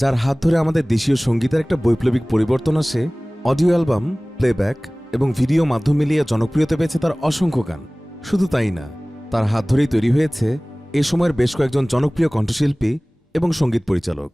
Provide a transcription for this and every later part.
যার হাত ধরে আমাদের দেশীয় সঙ্গীতের একটা বৈপ্লবিক পরিবর্তন আসে, অডিও অ্যালবাম প্লেব্যাক এবং ভিডিও মাধ্যম মিলিয়ে জনপ্রিয়তা পেয়েছে তার অসংখ্য গান। শুধু তাই না, তার হাত ধরেই তৈরি হয়েছে এ সময়ের বেশ কয়েকজন জনপ্রিয় কণ্ঠশিল্পী এবং সংগীত পরিচালক।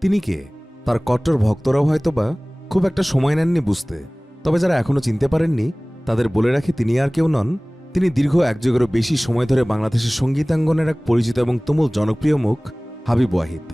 তিনি কে? তার কট্টর ভক্তরাও হয়তোবা খুব একটা সময় নেননি বুঝতে। তবে যারা এখনও চিনতে পারেননি, তাদের বলে রাখি তিনি আর কেউ নন। তিনি দীর্ঘ এক যুগেরও বেশি সময় ধরে বাংলাদেশের সঙ্গীতাঙ্গনের এক পরিচিত এবং তুমুল জনপ্রিয় মুখ, হাবিব ওয়াহিদ।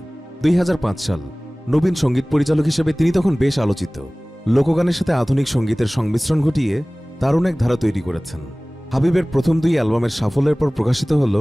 দুই হাজার পাঁচ সাল নবীন সংগীত পরিচালক হিসেবে তিনি তখন বেশ আলোচিত। লোকগানের সাথে আধুনিক সঙ্গীতের সংমিশ্রণ ঘটিয়ে দারুণ এক ধারা তৈরি করেছেন। হাবিবের প্রথম দুই অ্যালবামের সাফল্যের পর প্রকাশিত হল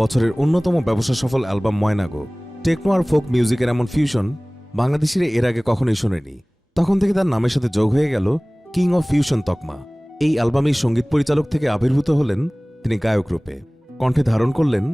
বছরের অন্যতম ব্যবসা সফল অ্যালবাম ময়নাগো। টেকনো আর ফোক মিউজিকের এমন ফিউশন বাংলাদেশিরা এর আগে কখনোই শোনেনি। তখন থেকে তার নামের সাথে যোগ হয়ে গেল কিং অফ ফিউশন তকমা। এই অ্যালবামেই সংগীত পরিচালক থেকে আবির্ভূত হলেন তিনি গায়ক রূপে। কণ্ঠে ধারণ করলেন,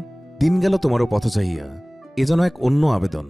দিন গেল তোমারও পথ চাহিয়া এ যেন এক অন্য আবেদন।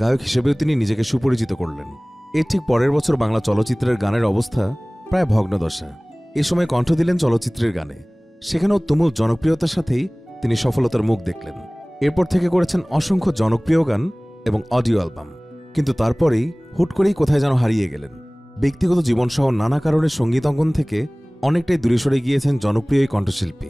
গায়ক হিসেবেও তিনি নিজেকে সুপরিচিত করলেন। এর ঠিক পরের বছর বাংলা চলচ্চিত্রের গানের অবস্থা প্রায় ভগ্নদশা। এ সময় কণ্ঠ দিলেন চলচ্চিত্রের গানে। সেখানেও তুমুল জনপ্রিয়তার সাথেই তিনি সফলতার মুখ দেখলেন। এরপর থেকে করেছেন অসংখ্য জনপ্রিয় গান এবং অডিও অ্যালবাম। কিন্তু তারপরেই হুট করেই কোথায় যেন হারিয়ে গেলেন। ব্যক্তিগত জীবনসহ নানা কারণে সংগীত অঙ্গন থেকে অনেকটাই দূরে সরে গিয়েছেন জনপ্রিয় এই কণ্ঠশিল্পী।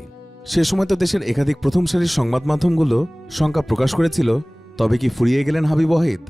সে সময় তো দেশের একাধিক প্রথম সারির সংবাদ মাধ্যমগুলো শঙ্কা প্রকাশ করেছিল তবে কি ফুরিয়ে গেলেন হাবিব ওয়াহিদ?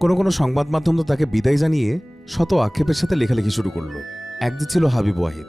কোনো কোনো সংবাদ মাধ্যম তো তাকে বিদায় জানিয়ে শত আক্ষেপের সাথে লেখালেখি শুরু করল। এক যে ছিল হাবিব ওয়াহিদ।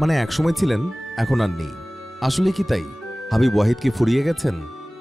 মানে একসময় ছিলেন, এখন আর নেই। আসলে কি তাই? হাবিব ওয়াহিদ কি ফুরিয়ে গেছেন?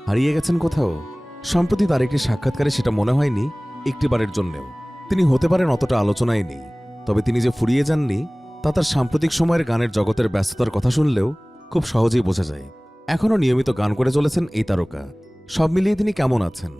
হারিয়ে গেছেন কোথাও? সম্প্রতি তার একটি সাক্ষাৎকারে সেটা মনে হয়নি, একটিবারের জন্যেও। তিনি হতে পারেন অতটা আলোচনায় নেই। তবে তিনি যে ফুরিয়ে যাননি, তা তার সাম্প্রতিক সময়ের গানের জগতের ব্যস্ততার কথা শুনলেও খুব সহজেই বোঝা যায়। এখনও নিয়মিত গান করে চলেছেন এই তারকা। সব মিলিয়ে তিনি কেমন আছেন?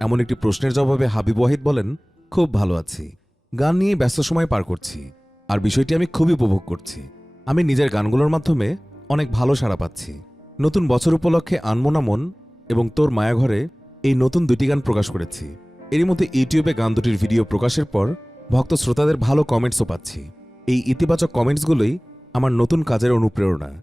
এমন একটি প্রশ্নের জবাবে হাবিব ওয়াহিদ বলেন, খুব ভালো আছি। গান নিয়ে ব্যস্ত সময় পার করছি। আর বিষয়টি আমি খুবই উপভোগ করছি। আমি নিজের গানগুলোর মাধ্যমে অনেক ভালো সাড়া পাচ্ছি। নতুন বছর উপলক্ষে আনমোনা মন এবং তোর মায়াঘরে এই নতুন দুটি গান প্রকাশ করেছি। এরই মধ্যে ইউটিউবে গান দুটির ভিডিও প্রকাশের পর ভক্ত শ্রোতাদের ভালো কমেন্টসও পাচ্ছি। এই ইতিবাচক কমেন্টসগুলোই আমার নতুন কাজের অনুপ্রেরণা।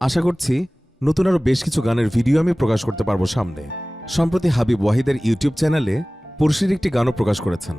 আশা করছি নতুন আরও বেশ কিছু গানের ভিডিও আমি প্রকাশ করতে পারব সামনে। সম্প্রতি হাবিব ওয়াহিদের ইউটিউব চ্যানেলে পড়শির একটি গানও প্রকাশ করেছেন,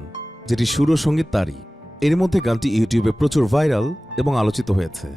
যেটি সুর ও সংগীত তারই। এর মধ্যে গানটি ইউটিউবে প্রচুর ভাইরাল এবং আলোচিত হয়েছে।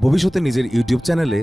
ভবিষ্যতে নিজের ইউটিউব চ্যানেলে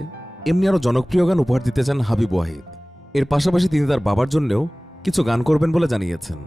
এমনি আরও জনপ্রিয় গান উপহার দিতে চান হাবিব ওয়াহিদ। এর পাশাপাশি তিনি তার বাবার জন্যও কিছু গান করবেন বলে জানিয়েছেন।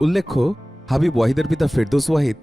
উল্লেখ্য, হাবিব ওয়াহিদের পিতা ফেরদৌস ওয়াহিদ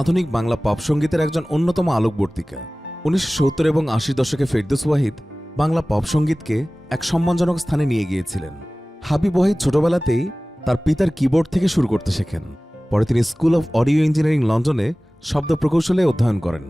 আধুনিক বাংলা পপ সঙ্গীতের একজন অন্যতম আলোকবর্তিকা। উনিশশো সত্তর এবং আশির দশকে ফেরদৌস ওয়াহিদ বাংলা পপ সঙ্গীতকে এক সম্মানজনক স্থানে নিয়ে গিয়েছিলেন। হাবিব ওয়াহিদ ছোটবেলাতেই তার পিতার কিবোর্ড থেকে শুরু করতে শেখেন। পরে তিনি স্কুল অফ অডিও ইঞ্জিনিয়ারিং লন্ডনে শব্দ প্রকৌশলে অধ্যয়ন করেন।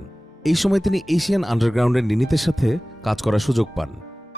এই সময় তিনি এশিয়ান আন্ডারগ্রাউন্ডের নিনিতের সাথে কাজ করার সুযোগ পান।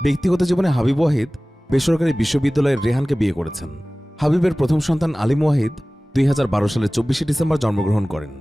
ব্যক্তিগত জীবনে হাবিব ওয়াহিদ বেসরকারি বিশ্ববিদ্যালয়ের রেহানকে বিয়ে করেছেন। হাবিবের প্রথম সন্তান আলিম ওয়াহিদ দুই হাজার বারো সালের চব্বিশে ডিসেম্বর জন্মগ্রহণ করেন।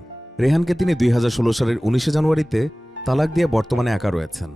রেহানকে তিনি দুই হাজার ষোলো সালের উনিশে জানুয়ারিতে তালাক দিয়ে বর্তমানে একা রয়েছেন।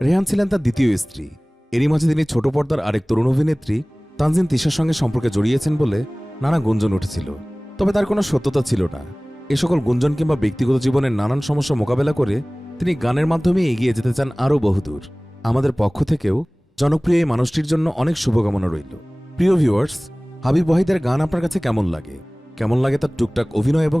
রেহান ছিলেন তার দ্বিতীয় স্ত্রী। এরই মাঝে তিনি ছোট পর্দার আরেক তরুণ অভিনেত্রী তানজিন তিশার সঙ্গে সম্পর্কে জড়িয়েছেন বলে নানা গুঞ্জন উঠেছিল। তবে তার কোনো সত্যতা ছিল না। এ সকল গুঞ্জন কিংবা ব্যক্তিগত জীবনের নানান সমস্যা মোকাবেলা করে তিনি গানের মাধ্যমে এগিয়ে যেতে চান আরও বহুদূর। আমাদের পক্ষ থেকেও জনপ্রিয় এই মানুষটির জন্য অনেক শুভকামনা রইল। প্রিয় ভিউয়ার্স, হাবিব ওয়াহিদের গান আপনার কাছে কেমন লাগে? কেমন লাগে তার টুকটাক অভিনয় এবং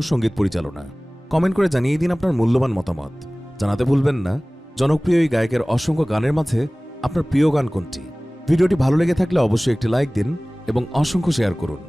সংগীত পরিচালনা? কমেন্ট করে জানিয়ে দিন আপনার মূল্যবান মতামত। জানাতে ভুলবেন না, জনপ্রিয় এই গায়কের অসংখ্য গানের মাঝে আপনার প্রিয় গান কোনটি? ভিডিওটি ভালো লেগে থাকলে অবশ্যই একটি লাইক দিন এবং অসংখ্য শেয়ার করুন।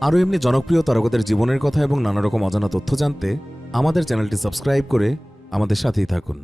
আরও এমনি জনপ্রিয় তারকাদের জীবনের কথা এবং নানা রকম অজানা তথ্য জানতে আমাদের চ্যানেলটি সাবস্ক্রাইব করে আমাদের সাথেই থাকুন।